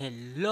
เฮลโล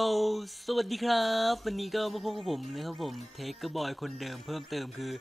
สวัสดีครับ วันนี้ก็มาพบกับผมนะครับผมเทคกบอยคนเดิมเพิ่มเติมคือ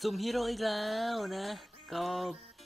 ซุมฮีโร่อีกแล้วนะ ก็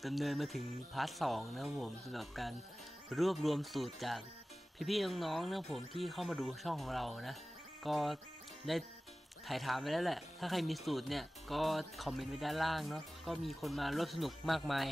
ดำเนินมาถึงพาร์ทสองนะครับผมสำหรับการรวบรวมสูตรจากพี่ๆน้องๆนะครับผมที่เข้ามาดูช่องของเรานะ ก็ได้ถ่ายถามไปแล้วแหละ ถ้าใครมีสูตรเนี่ยก็คอมเมนต์ไว้ด้านล่างเนาะก็มีคนมาร่วมสนุกมากมาย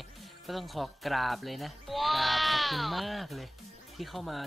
ก็ต้องขอกราบเลยนะกราบขอบคุณมากเลย ที่เข้ามา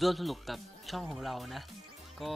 ร่วมสนุกกับช่องของเรานะ ก็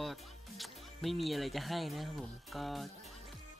ไม่มีอะไรจะให้นะครับผมก็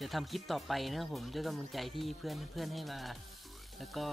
จะทำคลิปต่อไปนะครับผมด้วยกำลังใจที่เพื่อนเพื่อนให้มา แล้วก็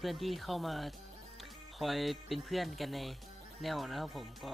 เพื่อนๆที่เข้ามาคอยเป็นเพื่อนกันในแนวนะครับผมก็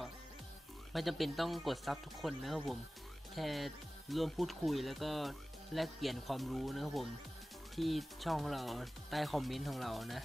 ไม่จำเป็นต้องกดซับทุกคนนะครับผมแค่ร่วมพูดคุยแล้วก็แลกเปลี่ยนความรู้นะครับผมที่ช่องของเราใต้คอมเมนต์ของเรานะ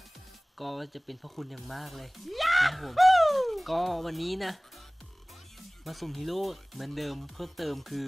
ก็จะเป็นพระคุณอย่างมากเลยนะครับผมก็วันนี้นะ มาสุ่มฮีโร่เหมือนเดิมเพิ่มเติมคือ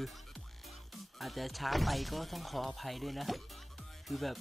อาจจะช้าไปก็ต้องขออภัยด้วยนะ คือแบบ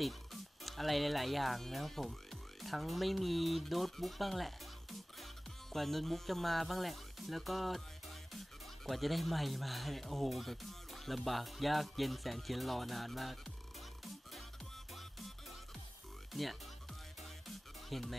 ติดอะไรหลาย ๆ อย่างนะครับผม ทั้งไม่มีโน้ตบุ๊กบ้างแหละ กว่าโน้ตบุ๊กจะมาบ้างแหละ แล้วก็กว่าจะได้ใหม่มาเนี่ยโอ้โหแบบลำบากยากเย็นแสนเข็ญรอนานมาก เนี่ย เห็นไหม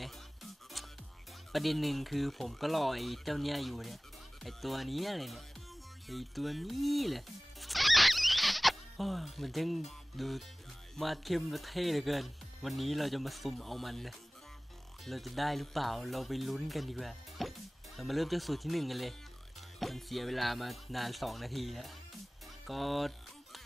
ประเด็นหนึ่งคือผมก็รอไอ้เจ้าเนี้ยอยู่เนี่ย ไอ้ตัวนี้อะไรเนี่ย ไอ้ตัวนี้เลยมันจังดูมาเข้มและเท่เหลือเกิน วันนี้เราจะมาซุ่มเอามันนะ เราจะได้หรือเปล่า เราไปลุ้นกันดีกว่า เรามาเริ่มจากสูตรที่หนึ่งกันเลย มันเสียเวลามานาน2นาทีแล้ว ก็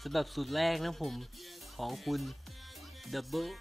สำหรับสูตรแรกนะผมของคุณ Double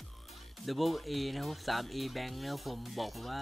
Double A นะครับ 3A Bank นะครับผมบอกมว่า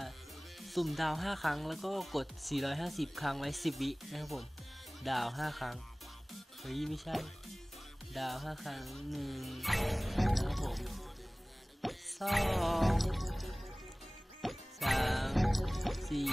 สุ่มดาว 5 ครั้งแล้วก็กด 450 ครั้งไว้ 10 วินะครับผม ดาว 5 ครั้ง เฮ้ย ไม่ใช่ ดาว 5 ครั้งหนึ่งนะครับผมสองสามสี่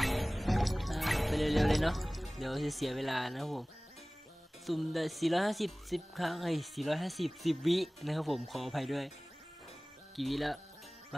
ห้าไปเร็วๆเลยเนาะเดี๋ยวจะเสียเวลานะครับผมสุ่มได้450 10 ครั้งเฮ้ย450 10 วินะครับผมขออภัยด้วย กี่วิแล้ว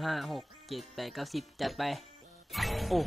ห้าหกเจ็ดแปดเก้าสิบจัดไป โอ้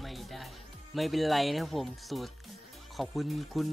ไม่ได้ ไม่เป็นไรนะครับผมสูตรขอบคุณคุณ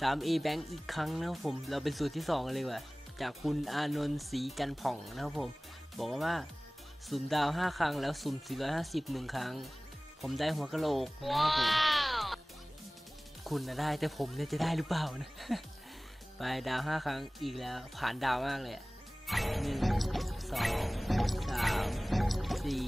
3A Bank อีกครั้งนะครับผม เราเป็นสูตรที่ 2 เลยว่ะ จากคุณอานนท์ศรีจันผ่องนะครับผม บอกว่าสุ่มดาว 5 ครั้งแล้วสุ่ม 450 1 ครั้ง ผมได้หัวกะโหลกนะครับผมคุณนะได้แต่ผมเนี่ยจะได้หรือเปล่านะ ไปดาว 5 ครั้งอีกแล้ว ผ่านดาวมากเลยอะ หนึ่งสองสามสี่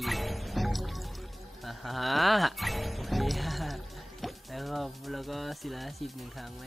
อ่าฮะโอเคแล้วก็แล้วก็สี่ร้อยสิบหนึ่งครั้งไหม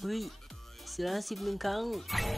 เฮ้ยสี่ร้อยสิบหนึ่งครั้ง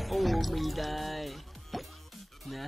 โอ้ไม่ได้นะ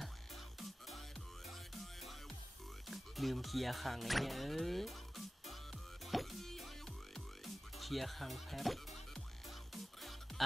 ลืมเคลียร์ครั้งไอ้เนี่ยเอ้ยเคลียร์ครั้งแป๊บ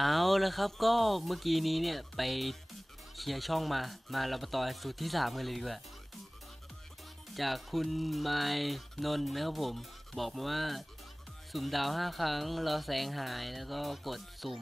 เอาล้วครับก็เมื่อกี้นี้เนี่ยไปเคลียร์ช่องมา มาเรามาต่อสูตรที่ 3 กันเลยดีกว่า จากคุณไมนนนะครับผม บอกมาว่า สุ่มดาว 5 ครั้งรอแสงหายแล้วก็กดสุ่ม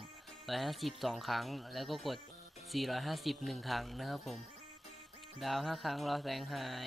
150 2 ครั้ง แล้วก็กด 450 1 ครั้งนะครับผม ดาว 5 ครั้งรอแสงหาย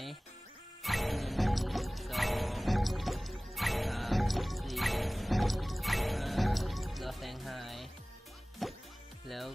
แล้ว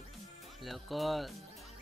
แล้วก็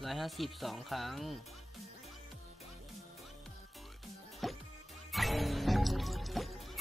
ร้อยห้าสิบสองครั้ง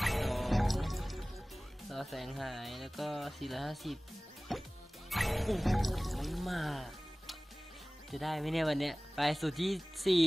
สองรอแสงหายแล้วก็สี่ร้อยห้าสิบโอ้โหไม่มา จะได้ไหมเนี่ยวันเนี้ย ไปสุดที่สี่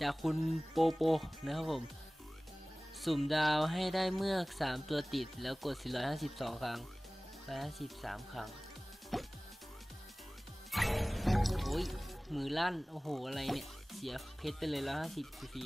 จากคุณโปโปนะครับผม สุ่มดาวให้ได้เมือกสามตัวติดแล้วกด 452 ครั้ง 153 ครั้ง มือลั่น โอ้โห อะไรเนี่ย เสียเพชรไปเลยแล้วห้าสิบฟรี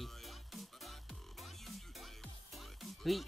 เฮ้ย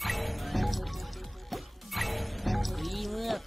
เฮ้ยเมือก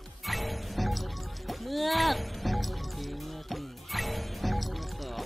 เมือกเคเมือกหนึ่งเมือกสอง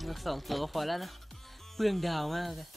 เมือกสองตัวก็พอแล้วนะเปลืองดาวมากเลย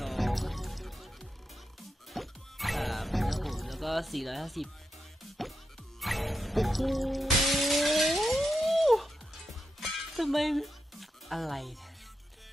สองสามนะผมแล้วก็สี่ร้อยห้าสิบ โอ้โหสำไมอะไร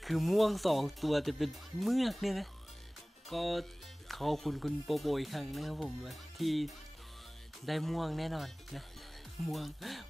คือม่วงสองตัวแต่เป็นเมือกเนี่ยนะ ก็ขอบคุณคุณโปโปอีกครั้งนะครับผมที่ได้ม่วงแน่นอนนะ ม่วง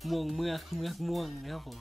ม่วงเมือก เมือกม่วงนะครับผม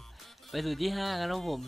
ไปสู่ที่ห้ากันแล้วผม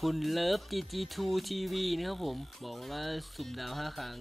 คุณเลิฟ GG2 TV นะครับผม บอกว่าสุ่มดาวห้าครั้ง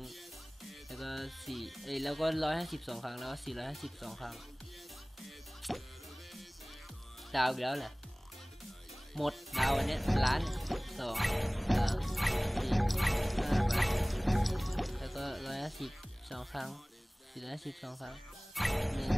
แล้วก็สี่เอ้ยแล้วก็ร้อยห้าสิบสองครั้ง แล้วก็สี่ร้อยห้าสิบสองครั้ง ดาวอีกแล้วแหละหมดดาวอันเนี้ยล้านสองสามสี่ห้าแล้วก็ร้อยห้าสิบสองครั้งสี่ร้อยห้าสิบสองครั้งหนึ่ง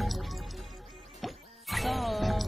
สอง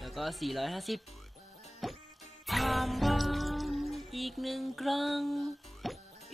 แล้วก็สี่ร้อยห้าสิบพามพามอีกหนึ่งครั้ง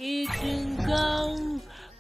อีกหนึ่งครั้ง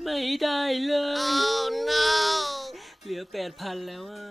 ไม่ได้เลย เหลือแปดพันแล้วอะ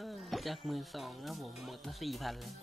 จากหมื่นสองนะผมหมดมาสี่พันเลย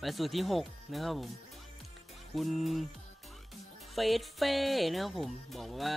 ไปสู่ที่หกนะครับผม คุณเฟสเฟ่นะครับผม บอกว่า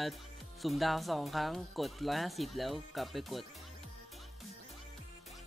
สุ่มดาวสองครั้งกดร้อยห้าสิบแล้วกลับไปกด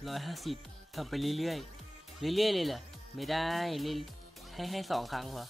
ร้อยห้าสิบทำไปเรื่อยๆ เรื่อยๆ เลยเหรอ ไม่ได้ให้ให้สองครั้งพอ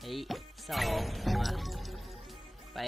เฮ้ยสองมาไป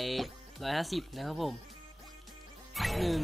ร้อยห้าสิบนะครับผม หนึ่ง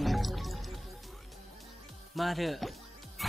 มาเถอะ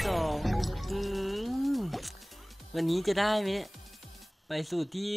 สองอืมวันนี้จะได้ไหมเนี่ยไปสู่ที่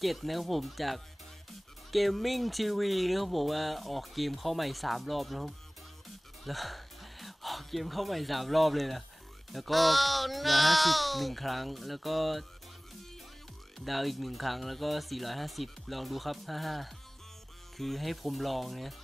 เจ็ดนะครับผมจาก Gaming TV นะครับผมว่าออกเกมเข้าใหม่สามรอบนะครับแล้วออกเกมเข้าใหม่สามรอบเลยนะแล้วก็ร้อยห้าสิบหนึ่งครั้งแล้วก็ดาวอีกหนึ่งครั้งแล้วก็สี่ร้อยห้าสิบลองดูครับห้าห้าคือให้ผมลองเนี่ย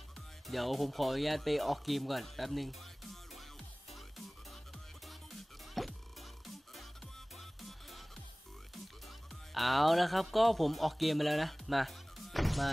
เดี๋ยวผมขออนุญาตไปออกเกมก่อนแป๊บหนึ่งเอาละครับก็ผมออกเกมมาแล้วนะ มา มา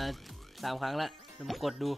สามครั้งละเดี๋ยวกดดู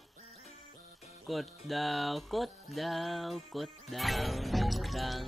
กดดาวกดดาวกดดาวหนึ่งครั้ง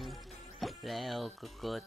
แล้วก็กด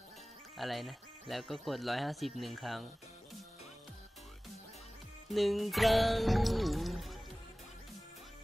อะไรนะ แล้วก็กดร้อยห้าสิบหนึ่งครั้งหนึ่งครั้ง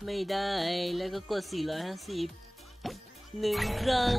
ไม่ได้แล้วก็กด 450หนึ่งครั้ง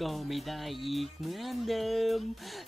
ก็ไม่ได้อีกเหมือนเดิม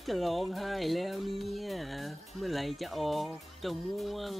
จะร้องไห้แล้วเนี่ย เมื่อไหร่จะออกเจ้าม่วง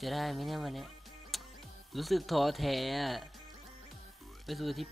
จะได้ไหมเนี่ยวันนี้รู้สึกท้อแท้ไปสู่ที่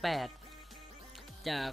8 จาก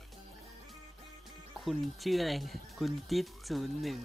คุณชื่ออะไร คุณทิศศูนย์หนึ่ง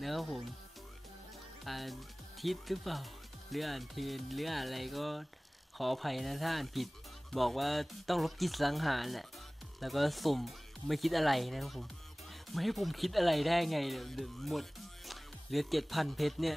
นะครับผมอ่าทิศหรือเปล่า หรืออ่านเทนหรืออ่านอะไรก็ขออภัยนะถ้าอ่านผิด บอกว่าต้องลบจิตสังหารแหละแล้วก็สุ่มไม่คิดอะไรนะครับผม ไม่ให้ผมคิดอะไรได้ไงเนี่ยเดี๋ยวหมดเหลือเจ็ดพันเพชรเนี่ย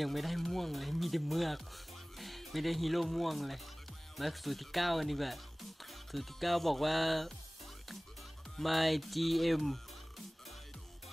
ยังไม่ได้ม่วงเลยมีแต่เมือก ไม่ได้ฮีโร่ม่วงเลยมาสูตรที่เก้ากันดีกว่าสูตรที่เก้าบอกว่า my gm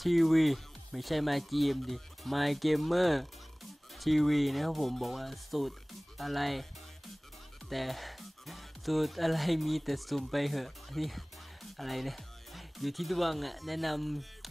tv ไม่ใช่ my gm ดิ my gamer ทีวีนะครับผมบอกว่าสูตรอะไร แต่สูตรอะไรมีแต่สุ่มไปเหอะอันนี่อะไรเนี่ยอยู่ที่ดวงอะแนะน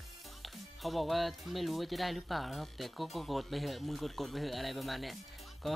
ำเขาบอกว่าไม่รู้ว่าจะได้หรือเปล่านะครับ แต่ก็ก็กดไปเหอะมึงกดกดไปเหอะอะไรประมาณเนี้ยก็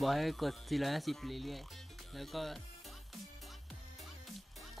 บอกให้กด 450ไปเรื่อยๆแล้วก็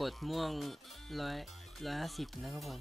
กดม่วงร้อยร้อยห้าสิบนะครับผม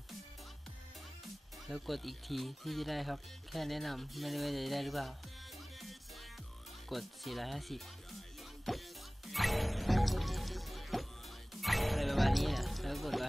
แล้วกดอีกทีที่จะได้ครับ แค่แนะนำไม่ได้ว่าจะได้หรือเปล่า กด 450อะไรประมาณนี้อะแล้วกด 150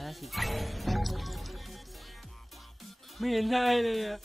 ไม่เห็นได้เลยอะ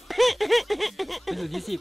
ไปสู่ที่10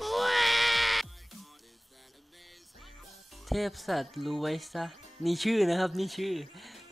เทพสัตว์รู้ไว้ซะ นี่ชื่อนะครับ นี่ชื่อ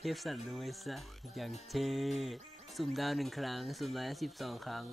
เทพสัตว์รู้ไว้ซะ อย่างเท่สุ่มดาวหนึ่งครั้ง สุ่มร้อยสิบสองครั้ง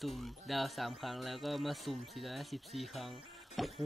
สุ่มดาวสามครั้งแล้วก็มาสุ่มสี่ร้อยสิบสี่ครั้ง โอ้โห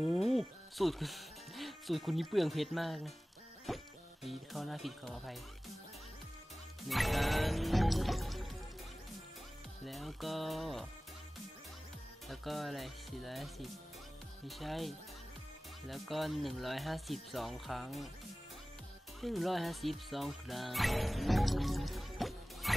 สูตรสูตรคุณนี่เปลืองเพชรมากนะนี่เข้าหน้าผิดขออภัยหนึ่งครั้งแล้วก็ แล้วก็อะไรสี่ร้อยสิบไม่ใช่ แล้วก็หนึ่งร้อยห้าสิบสองครั้งหนึ่งร้อยห้าสิบสองครั้ง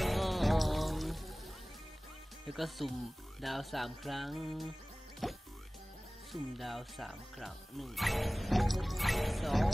สองแล้วก็สุ่มดาวสามครั้ง สุ่มดาวสามครั้งหนึ่งสอง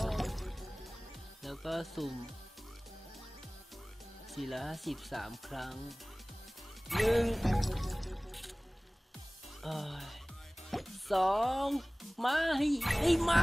แล้วก็สุ่มสี่ร้อยห้าสิบสามครั้งหนึ่งสองมาให้มา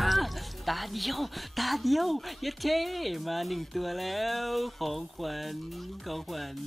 ตาเดียว ตาเดียวยัดเช่มาหนึ่งตัวแล้ว ของขวัญของขวัญ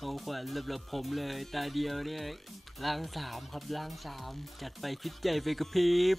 ของขวัญสำหรับผมเลย ตาเดียวเนี่ยล่างสามครับล่างสามจัดไปคิดใจไปกระพริบ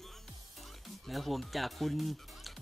แล้วผมจากคุณ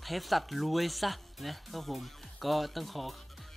เทพสัตว์รวยซะนะครับผมก็ต้องขอ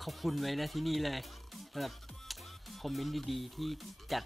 ขอบคุณไว้นะที่นี่เลยสำหรับคอมเมนต์ดีๆ ที่จัด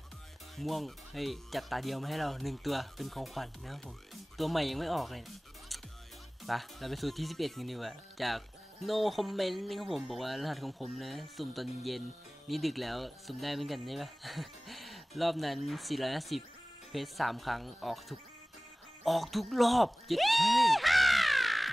ม่วงให้จัดตาเดียวมาให้เราหนึ่งตัวเป็นของขวัญนะครับผมตัวใหม่ยังไม่ออกเลยปะเราไปสู่ที่ 11 กันดีกว่าจาก no comment นะครับผมบอกว่ารหัสของผมนะ สุ่มตอนเย็น นี่ดึกแล้วสุ่มได้เหมือนกันใช่ปะรอบนั้น 450 เพชร3ครั้งออกทุก ออกทุกรอบเจ็ดเท่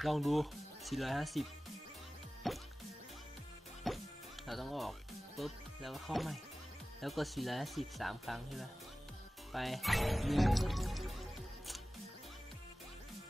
ลองดู 450 เราต้องออกปุ๊บ แล้วก็เข้าใหม่ แล้วกด450 3 ครั้งใช่ปะไปหนึ่ง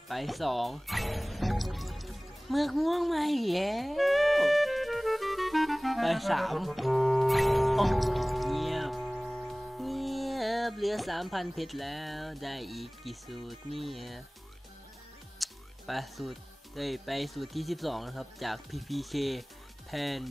ไปสองเมือกม่วงมาอีกแล้ว ไปสามโอ้เงียบ เงียบ เหลือสามพันเพชรแล้ว ได้อีกกี่สูตรเนี่ยไปสูตรเอ้ยไปสูตรที่ 12 นะครับ จาก PPK แผ่น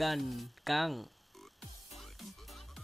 กันกั้ง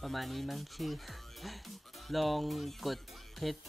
ประมาณนี้มั้งชื่อ ลองกดเพชร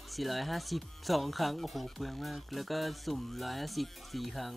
450 2 ครั้ง โอ้โหเปลืองมาก แล้วก็สุ่ม 150 4 ครั้ง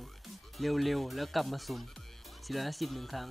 เร็วๆ แล้วกลับมาสุ่ม 450 1ครั้ง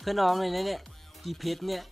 เพื่อน้องเลยนะเนี่ยกี่เพชรเนี่ย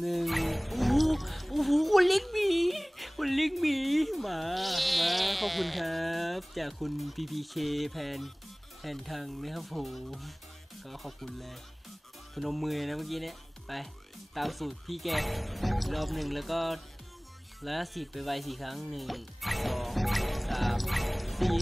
หนึ่งโอ้โหโอ้โหคนเล็กหมีคนเล็กหมีมามาขอบคุณครับ จากคุณ PPK แพนแพนทางนะครับผมก็ขอบคุณเลยพนมมือนะเมื่อกี้เนี่ยไปตามสูตรพี่แกรอบหนึ่งแล้วก็ล้วสิบไปไวสี่ครั้งหนึ่งสองสามสี่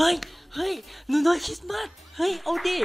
เฮ้ย เฮ้ย หนูน้อยคริสต์มาส เฮ้ย เอาดิ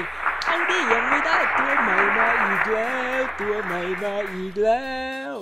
เอาดิ ยังไม่ได้ ตัวใหม่มาอีกแล้ว ตัวใหม่มาอีกแล้ว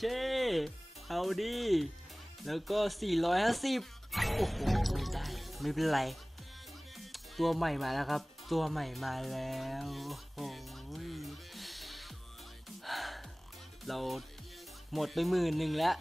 เช่เอาดิ แล้วก็ 450 โอ้โหไม่ได้ ไม่เป็นไร ตัวใหม่มาแล้วครับ ตัวใหม่มาแล้ว โอ้โหเราหมดไปหมื่นหนึ่งแล้ว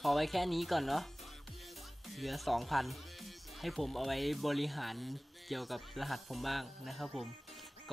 พอไว้แค่นี้ก่อนเนาะ เหลือ2,000 ให้ผมเอาไว้บริหารเกี่ยวกับรหัสผมบ้างนะครับผม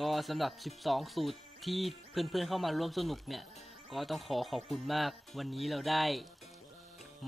ก็สำหรับ 12 สูตรที่เพื่อนๆเข้ามาร่วมสนุกเนี่ย ก็ต้องขอขอบคุณมาก วันนี้เราได้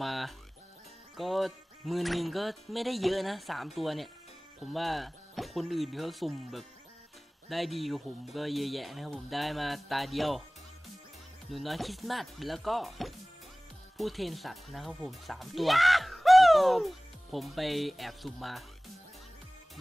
มา ก็หมื่นหนึ่งก็ไม่ได้เยอะนะ 3 ตัวเนี่ย ผมว่าคนอื่นเขาสุ่มแบบได้ดีกว่าผมก็เยอะแยะนะครับผมได้มาตาเดียว หนูน้อยคริสต์มาสแล้วก็ผู้เทนสัตว์นะครับผมสามตัว แล้วก็ผมไปแอบสุ่มมา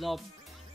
รอบ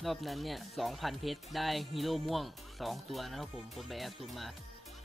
รอบนั้นเนี่ยสองพันเพชรได้ฮีโร่ม่วงสองตัวนะครับผมผมไปแอบสุ่มมา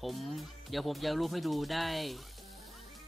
ผมเดี๋ยวผมจะรูปให้ดูได้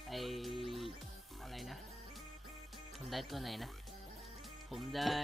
ไออะไรนะ ผมได้ตัวไหนนะ ผมได้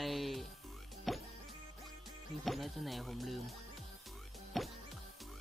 นี่ผมได้ตัวไหนผมลืม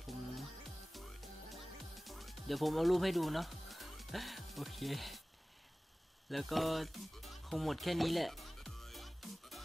ผม เดี๋ยวผมเอารูปให้ดูเนาะ โอเค แล้วก็คงหมดแค่นี้แหละ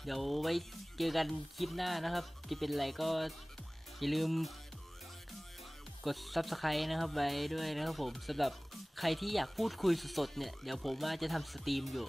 เดี๋ยวไว้เจอกันคลิปหน้านะครับ จะเป็นอะไรก็อย่าลืมกด subscribe นะครับไว้ด้วยนะครับผมสำหรับใครที่อยากพูดคุยสดๆเนี่ย เดี๋ยวผมว่าจะทำสตรีมอยู่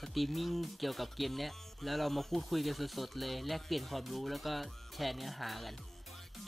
สตรีมมิ่งเกี่ยวกับเกมเนี้ย แล้วเรามาพูดคุยกันสดๆเลย แลกเปลี่ยนความรู้แล้วก็แชร์เนื้อหากัน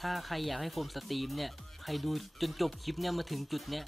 ถ้าใครอยากให้ผมสตรีมเนี่ย ใครดูจนจบคลิปเนี่ยมาถึงจุดเนี้ย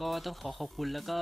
ก็ต้องขอขอบคุณแล้วก็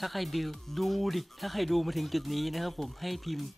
ถ้าใครดูดูดิ ถ้าใครดูมาถึงจุดนี้นะครับผมให้พิมพ์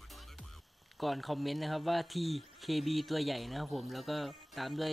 ก่อนคอมเมนต์นะครับว่า TKB ตัวใหญ่นะครับผมแล้วก็ตามด้วย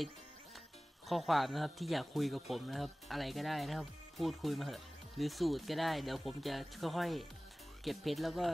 ข้อความนะครับที่อยากคุยกับผมนะครับ อะไรก็ได้นะครับ พูดคุยมาเถอะ หรือสูตรก็ได้ เดี๋ยวผมจะค่อยๆเก็บเพชรแล้วก็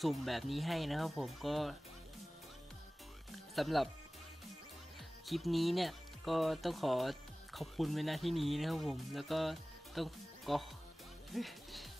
สุ่มแบบนี้ให้นะครับผมก็สำหรับคลิปนี้เนี่ยก็ต้องขอขอบคุณไว้ณที่นี้นะครับผม แล้วก็ต้องก็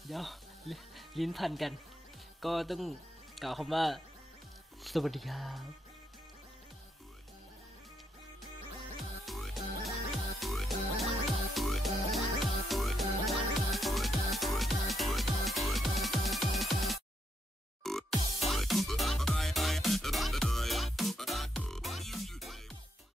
เดี๋ยวลิ้นพันกัน ก็ต้องกล่าวคำว่า สวัสดีครับ